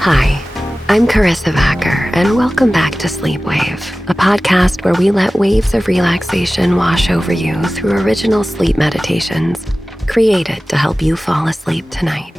Hi, I'm Karissa Vacker, and welcome back to Sleepwave, a podcast where we let waves of relaxation wash over you through original sleep meditations created to help you fall asleep tonight.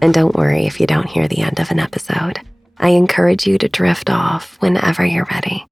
And don't worry if you don't hear the end of an episode. I encourage you to drift off whenever you're ready.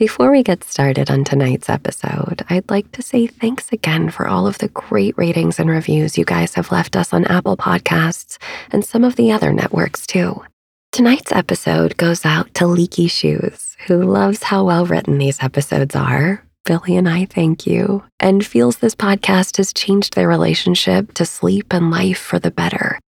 Before we get started on tonight's episode, I'd like to say thanks again for all of the great ratings and reviews you guys have left us on Apple Podcasts and some of the other networks too. Tonight's episode goes out to Leaky Shoes, who loves how well written these episodes are. Billy and I thank you, and feels this podcast has changed their relationship to sleep and life for the better.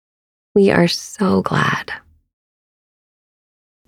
We are so glad.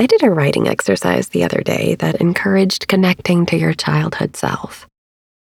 I did a writing exercise the other day that encouraged connecting to your childhood self.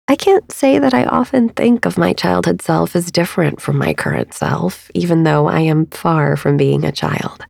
I can't say that I often think of my childhood self as different from my current self, even though I am far from being a child.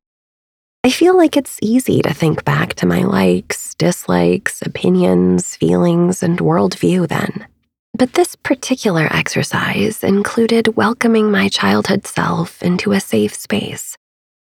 I feel like it's easy to think back to my likes, dislikes, opinions, feelings, and worldview then. But this particular exercise included welcoming my childhood self into a safe space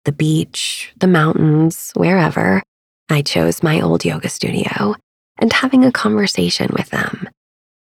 the beach, the mountains, wherever, I chose my old yoga studio and having a conversation with them.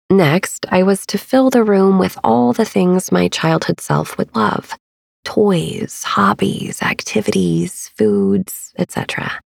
Next, I was to fill the room with all the things my childhood self would love toys, hobbies, activities, foods, etc.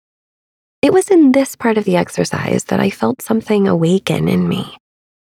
It was in this part of the exercise that I felt something awaken in me.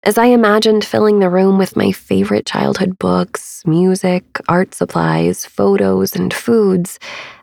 As I imagined filling the room with my favorite childhood books, music, art supplies, photos, and foods,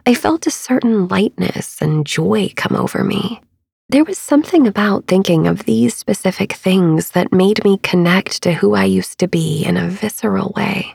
I felt a certain lightness and joy come over me. There was something about thinking of these specific things that made me connect to who I used to be in a visceral way.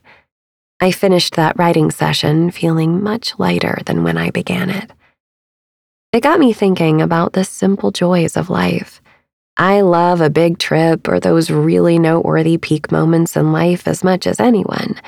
I finished that writing session feeling much lighter than when I began it. It got me thinking about the simple joys of life I love a big trip or those really noteworthy peak moments in life as much as anyone,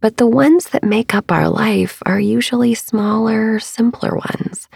but the ones that make up our life are usually smaller, simpler ones.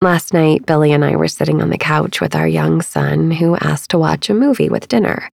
Last night, Billy and I were sitting on the couch with our young son who asked to watch a movie with dinner.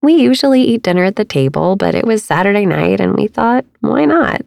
We usually eat dinner at the table, but it was Saturday night and we thought, why not?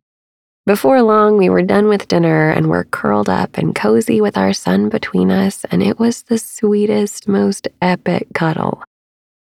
Before long, we were done with dinner and were curled up and cozy with our son between us, and it was the sweetest, most epic cuddle.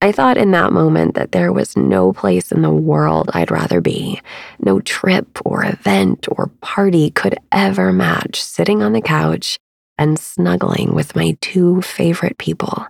I thought in that moment that there was no place in the world I'd rather be. No trip or event or party could ever match sitting on the couch and snuggling with my two favorite people.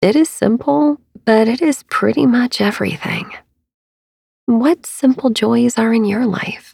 It is simple, but it is pretty much everything. What simple joys are in your life?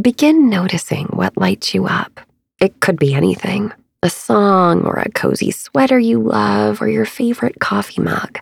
Begin noticing what lights you up. It could be anything a song or a cozy sweater you love or your favorite coffee mug.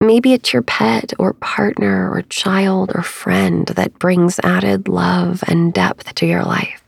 Maybe it's your pet or partner or child or friend that brings added love and depth to your life.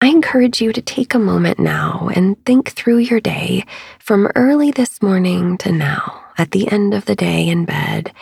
I encourage you to take a moment now and think through your day from early this morning to now, at the end of the day in bed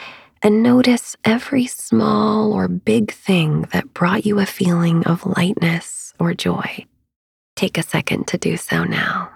and notice every small or big thing that brought you a feeling of lightness or joy. Take a second to do so now.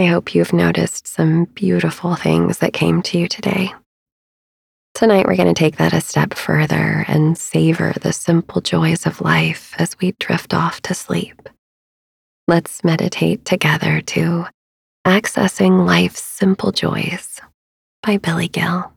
I hope you've noticed some beautiful things that came to you today. Tonight, we're going to take that a step further and savor the simple joys of life as we drift off to sleep. Let's meditate together to accessing life's simple joys by Billy Gill.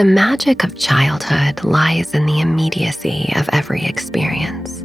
The magic of childhood lies in the immediacy of every experience.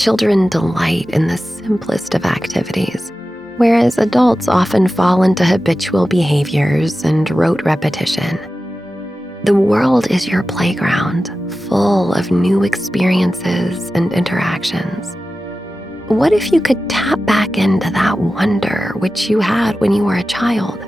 Children delight in the simplest of activities, whereas adults often fall into habitual behaviors and rote repetition. The world is your playground, full of new experiences and interactions. What if you could tap back into that wonder which you had when you were a child?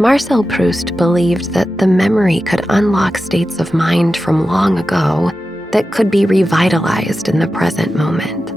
Marcel Proust believed that the memory could unlock states of mind from long ago that could be revitalized in the present moment.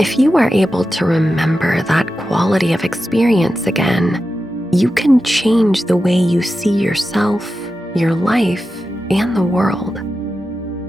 If you are able to remember that quality of experience again, you can change the way you see yourself, your life, and the world.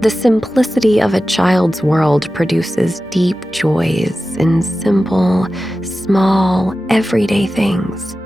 The simplicity of a child's world produces deep joys in simple, small, everyday things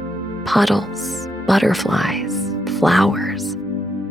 puddles, butterflies, flowers.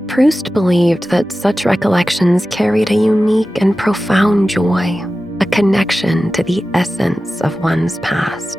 Proust believed that such recollections carried a unique and profound joy, a connection to the essence of one's past.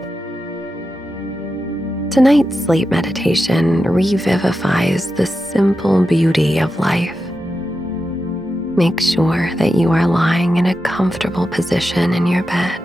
Tonight's sleep meditation revivifies the simple beauty of life. Make sure that you are lying in a comfortable position in your bed.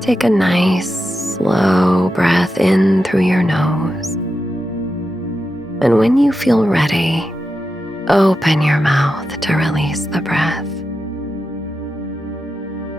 Take a nice, slow breath in through your nose. And when you feel ready, open your mouth to release the breath.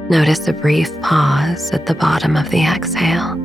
Notice a brief pause at the bottom of the exhale.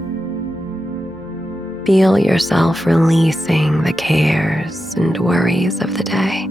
Feel yourself releasing the cares and worries of the day.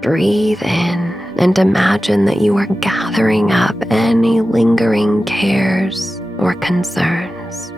Breathe in and imagine that you are gathering up any lingering cares or concerns.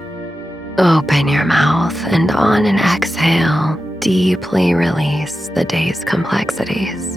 Open your mouth and on an exhale, deeply release the day's complexities.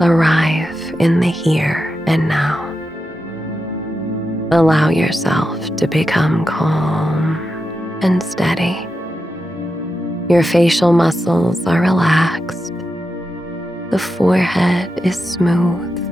Arrive in the here and now. Allow yourself to become calm and steady. Your facial muscles are relaxed the forehead is smooth.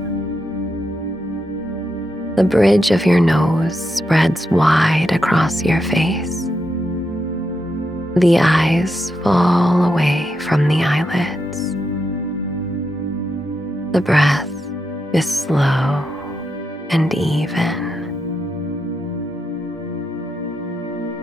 The bridge of your nose spreads wide across your face. The eyes fall away from the eyelids. The breath is slow and even.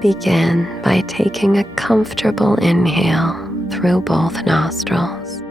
Begin by taking a comfortable inhale through both nostrils.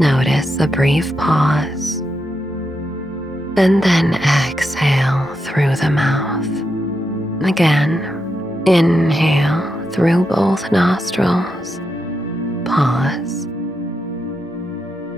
Notice a brief pause and then exhale through the mouth. Again, inhale through both nostrils. Pause.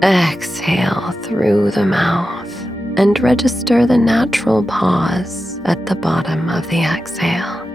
Exhale through the mouth and register the natural pause at the bottom of the exhale.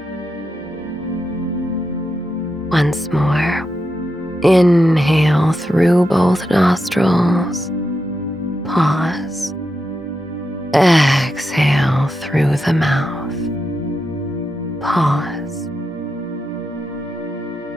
Once more. Inhale through both nostrils. Pause. Exhale through the mouth. Pause.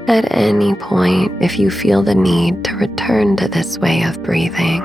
At any point, if you feel the need to return to this way of breathing,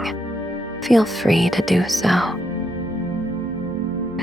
feel free to do so.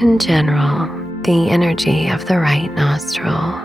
In general, the energy of the right nostril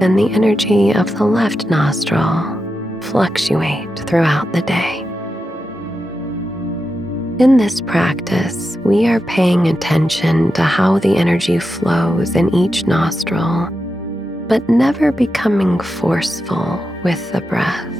and the energy of the left nostril fluctuate throughout the day. In this practice, we are paying attention to how the energy flows in each nostril, but never becoming forceful with the breath.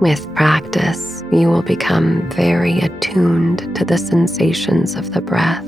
With practice, you will become very attuned to the sensations of the breath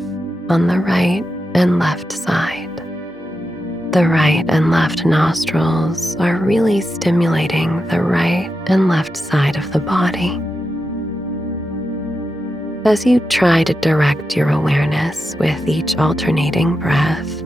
on the right and left side the right and left nostrils are really stimulating the right and left side of the body. As you try to direct your awareness with each alternating breath,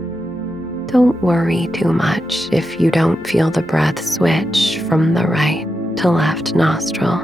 don't worry too much if you don't feel the breath switch from the right to left nostril.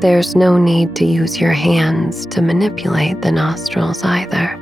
There's no need to use your hands to manipulate the nostrils either.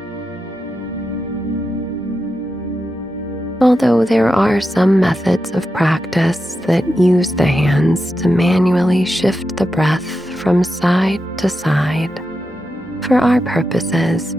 Although there are some methods of practice that use the hands to manually shift the breath from side to side, for our purposes,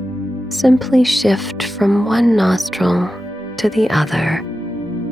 simply shift from one nostril to the other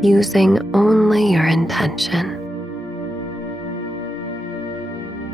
using only your intention.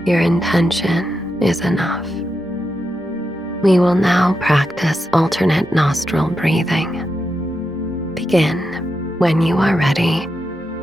Your intention is enough. We will now practice alternate nostril breathing. Begin when you are ready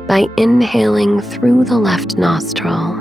by inhaling through the left nostril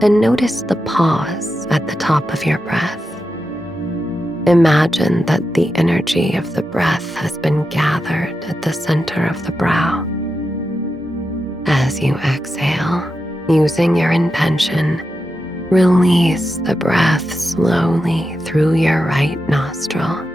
and notice the pause at the top of your breath. Imagine that the energy of the breath has been gathered at the center of the brow. As you exhale, using your intention, release the breath slowly through your right nostril.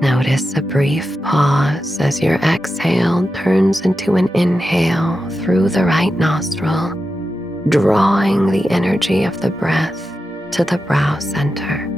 Notice a brief pause as your exhale turns into an inhale through the right nostril, drawing the energy of the breath to the brow center.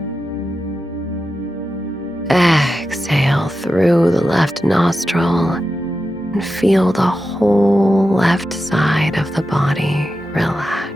Exhale through the left nostril and feel the whole left side of the body relax.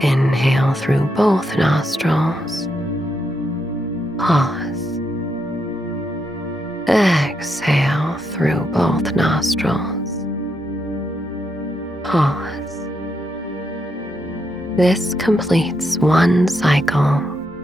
Inhale through both nostrils. Pause. Exhale through both nostrils. Pause. This completes one cycle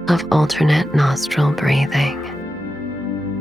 of alternate nostril breathing.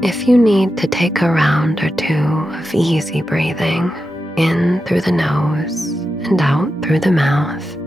If you need to take a round or two of easy breathing in through the nose and out through the mouth,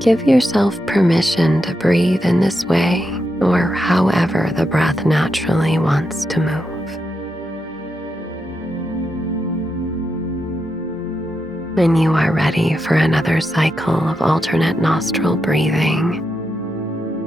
give yourself permission to breathe in this way or however the breath naturally wants to move. When you are ready for another cycle of alternate nostril breathing,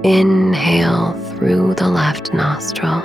Inhale through the left nostril.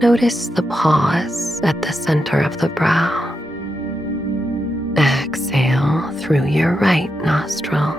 Notice the pause at the center of the brow. Exhale through your right nostril.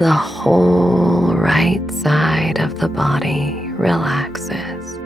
The whole right side of the body relaxes.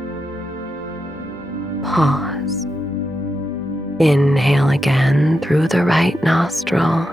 Pause. Inhale again through the right nostril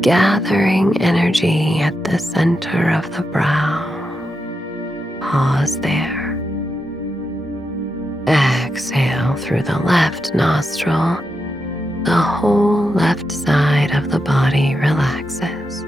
gathering energy at the center of the brow. Pause there. Exhale through the left nostril. The whole left side of the body relaxes.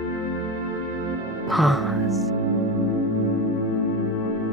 Pause.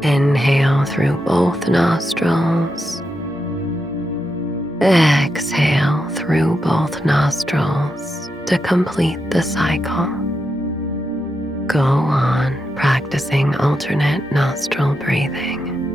Inhale through both nostrils. Exhale through both nostrils to complete the cycle. Go on practicing alternate nostril breathing.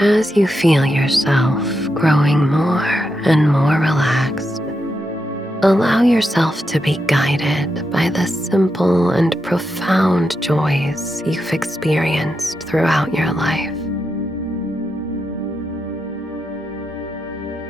As you feel yourself growing more and more relaxed, allow yourself to be guided by the simple and profound joys you've experienced throughout your life.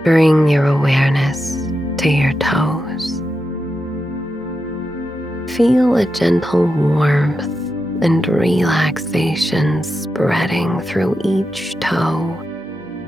Bring your awareness to your toes. Feel a gentle warmth and relaxation spreading through each toe,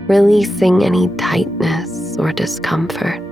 releasing any tightness or discomfort.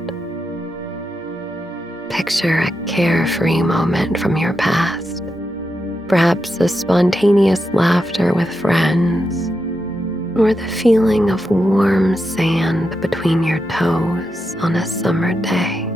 Picture a carefree moment from your past, perhaps a spontaneous laughter with friends, or the feeling of warm sand between your toes on a summer day.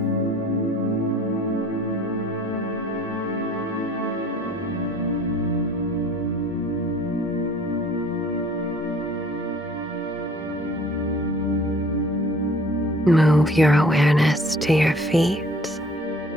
Move your awareness to your feet,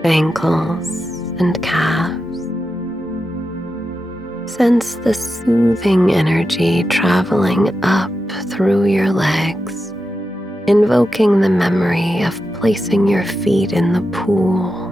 ankles, and calves. Sense the soothing energy traveling up through your legs, invoking the memory of placing your feet in the pool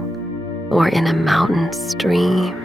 or in a mountain stream,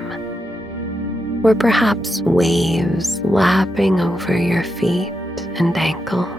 or perhaps waves lapping over your feet and ankles.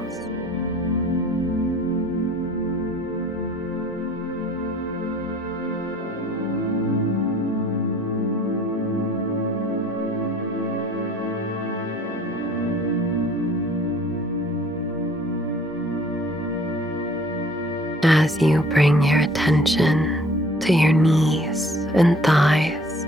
As you bring your attention to your knees and thighs.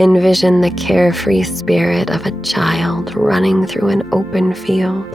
Envision the carefree spirit of a child running through an open field,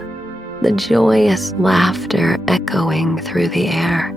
the joyous laughter echoing through the air.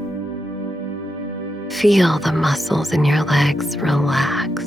Feel the muscles in your legs relax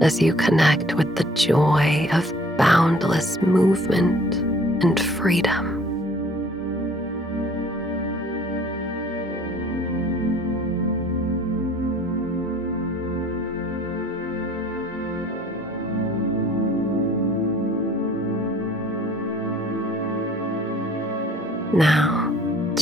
as you connect with the joy of boundless movement and freedom.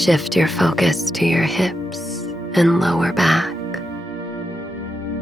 Shift your focus to your hips and lower back.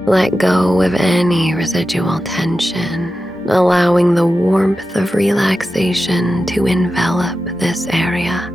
Let go of any residual tension, allowing the warmth of relaxation to envelop this area.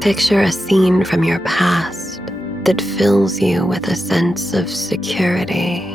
Picture a scene from your past that fills you with a sense of security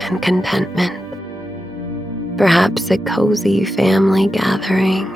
and contentment. Perhaps a cozy family gathering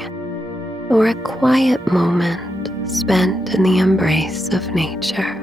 or a quiet moment spent in the embrace of nature.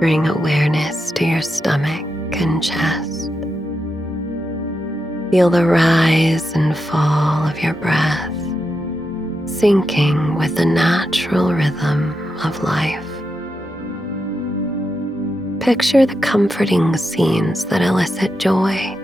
Bring awareness to your stomach and chest. Feel the rise and fall of your breath, syncing with the natural rhythm of life. Picture the comforting scenes that elicit joy,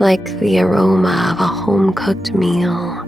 like the aroma of a home cooked meal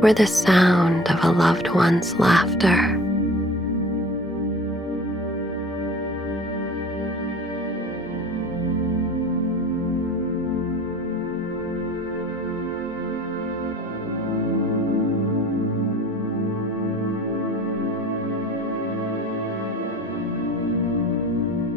or the sound of a loved one's laughter.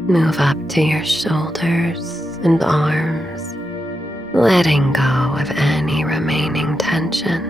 Move up to your shoulders and arms, letting go of any remaining tension.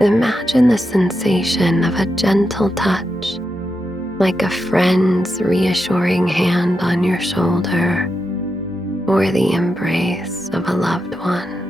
Imagine the sensation of a gentle touch, like a friend's reassuring hand on your shoulder or the embrace of a loved one.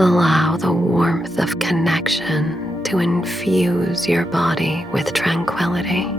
Allow the warmth of connection to infuse your body with tranquility.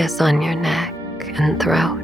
Focus on your neck and throat.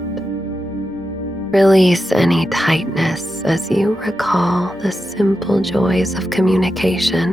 Release any tightness as you recall the simple joys of communication,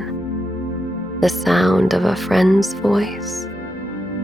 the sound of a friend's voice,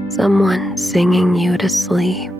someone singing you to sleep,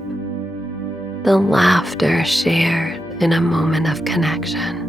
the laughter shared in a moment of connection.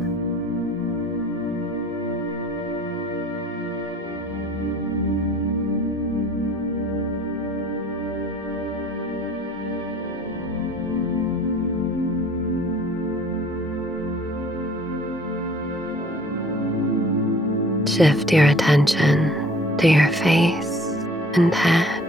Shift your attention to your face and head.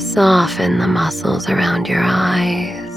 Soften the muscles around your eyes,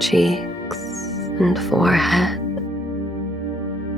cheeks, and forehead.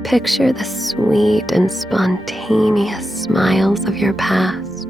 Picture the sweet and spontaneous smiles of your past,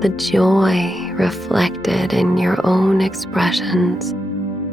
the joy reflected in your own expressions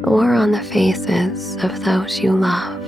or on the faces of those you love.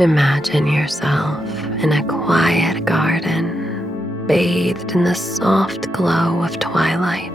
Imagine yourself in a quiet garden, bathed in the soft glow of twilight.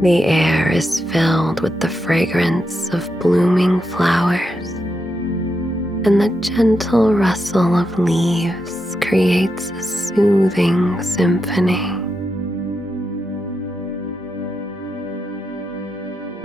The air is filled with the fragrance of blooming flowers, and the gentle rustle of leaves creates a soothing symphony.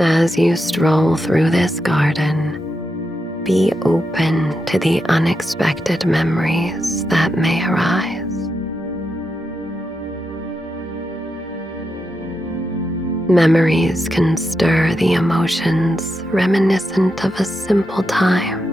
As you stroll through this garden, be open to the unexpected memories that may arise. Memories can stir the emotions reminiscent of a simple time,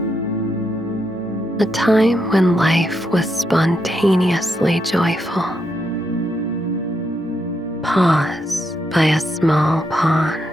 a time when life was spontaneously joyful. Pause by a small pond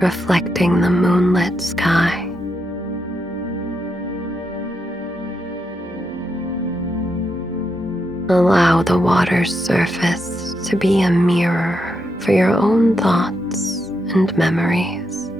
reflecting the moonlit sky. Allow the water's surface to be a mirror for your own thoughts and memories.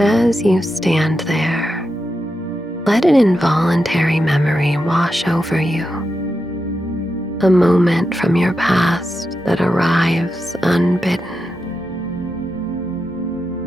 As you stand there, let an involuntary memory wash over you a moment from your past that arrives unbidden.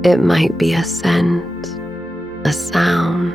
It might be a scent, a sound,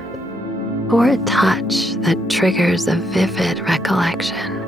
or a touch that triggers a vivid recollection.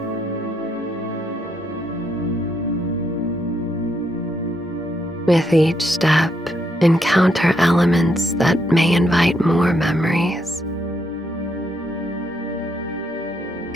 With each step, encounter elements that may invite more memories.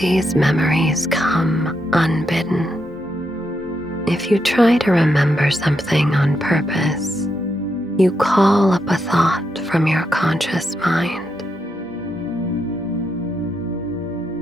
These memories come unbidden. If you try to remember something on purpose, you call up a thought from your conscious mind.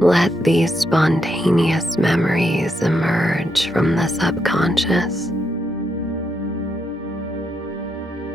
Let these spontaneous memories emerge from the subconscious.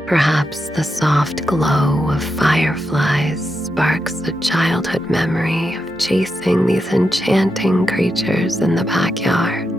Perhaps the soft glow of fireflies sparks a childhood memory of chasing these enchanting creatures in the backyard.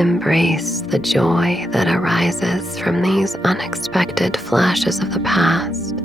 Embrace the joy that arises from these unexpected flashes of the past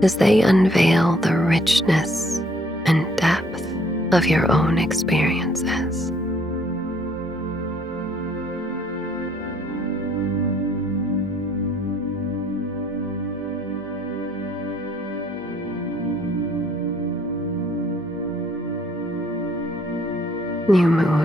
as they unveil the richness and depth of your own experiences.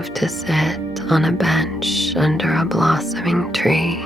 To sit on a bench under a blossoming tree,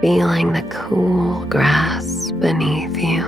feeling the cool grass beneath you.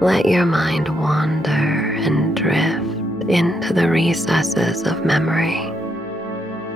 Let your mind wander and drift into the recesses of memory.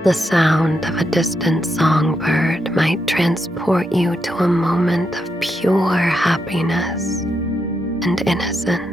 The sound of a distant songbird might transport you to a moment of pure happiness and innocence.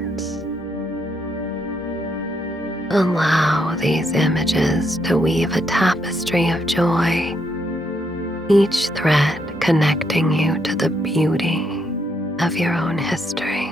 Allow these images to weave a tapestry of joy, each thread connecting you to the beauty of your own history.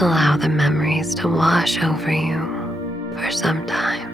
Allow the memories to wash over you for some time.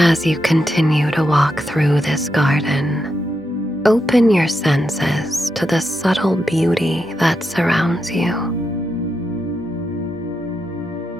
As you continue to walk through this garden, open your senses to the subtle beauty that surrounds you.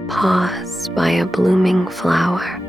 Pause by a blooming flower.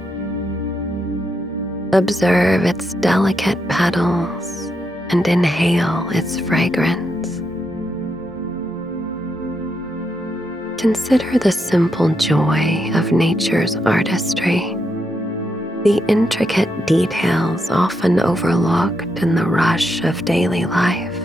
Observe its delicate petals and inhale its fragrance. Consider the simple joy of nature's artistry the intricate details often overlooked in the rush of daily life.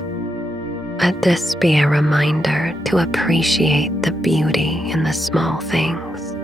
Let this be a reminder to appreciate the beauty in the small things.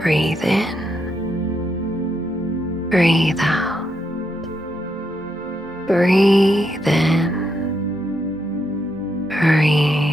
Breathe in, breathe out, breathe in, breathe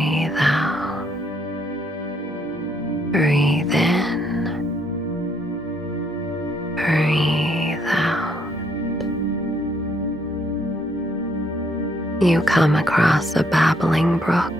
You come across a babbling brook.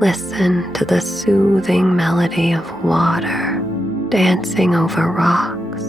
Listen to the soothing melody of water dancing over rocks.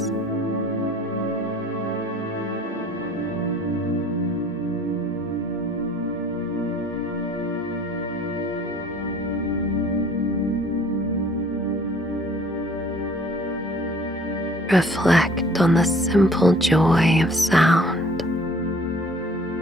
Reflect on the simple joy of sound,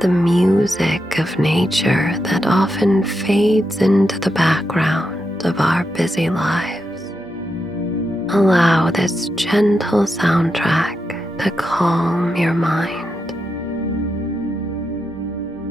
the music of nature that often fades into the background of our busy lives. Allow this gentle soundtrack to calm your mind.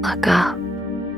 Look up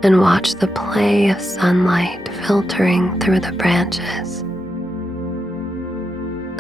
and watch the play of sunlight filtering through the branches.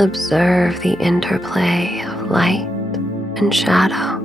Observe the interplay of light and shadow,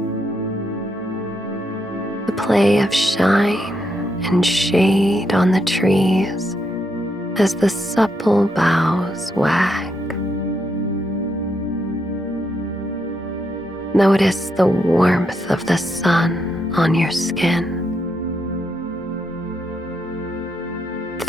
the play of shine and shade on the trees as the supple boughs wag. Notice the warmth of the sun on your skin.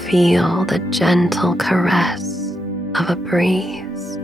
Feel the gentle caress of a breeze.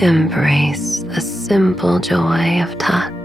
Embrace the simple joy of touch,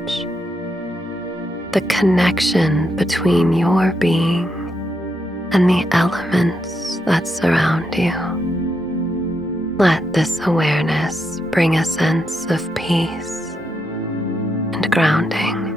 the connection between your being and the elements that surround you. Let this awareness bring a sense of peace and grounding.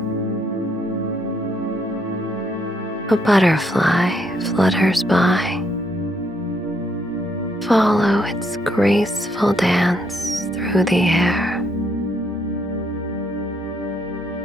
A butterfly flutters by. Follow its graceful dance through the air.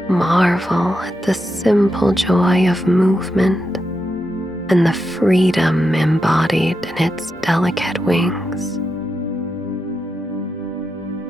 Marvel at the simple joy of movement and the freedom embodied in its delicate wings.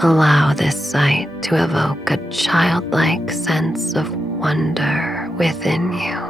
Allow this sight to evoke a childlike sense of wonder within you.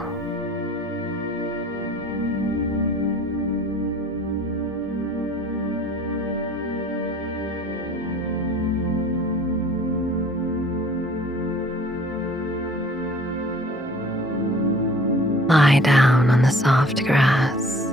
Soft grass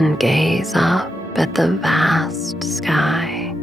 and gaze up at the vast sky.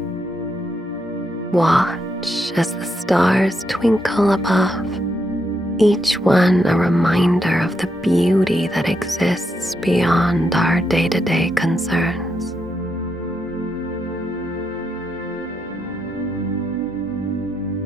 Watch as the stars twinkle above, each one a reminder of the beauty that exists beyond our day to day concerns.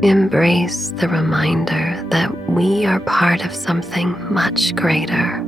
Embrace the reminder that we are part of something much greater.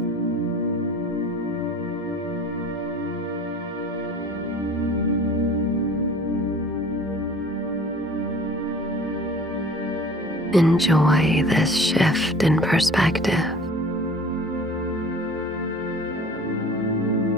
Enjoy this shift in perspective.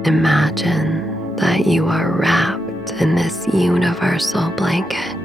Imagine that you are wrapped in this universal blanket.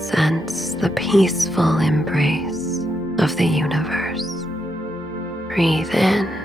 Sense the peaceful embrace of the universe. Breathe in,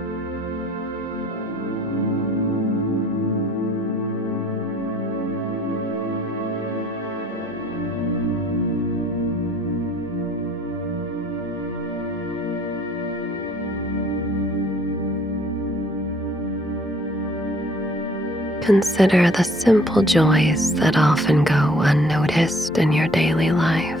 Consider the simple joys that often go unnoticed in your daily life.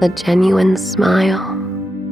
The genuine smile,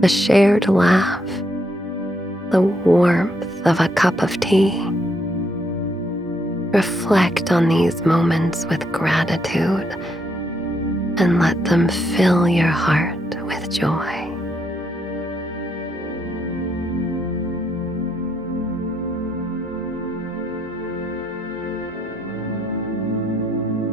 the shared laugh, the warmth of a cup of tea. Reflect on these moments with gratitude and let them fill your heart with joy.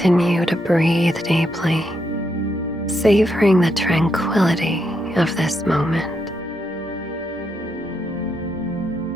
Continue to breathe deeply, savoring the tranquility of this moment.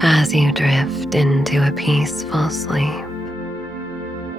As you drift into a peaceful sleep,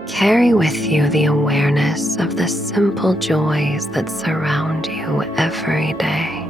carry with you the awareness of the simple joys that surround you every day.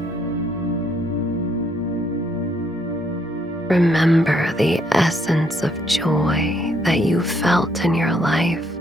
Remember the essence of joy that you felt in your life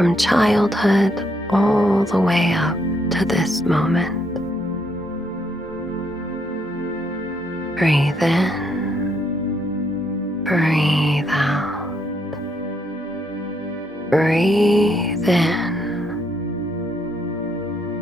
from childhood all the way up to this moment. Breathe in, breathe out, breathe in,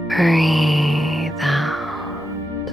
breathe out,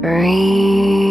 breathe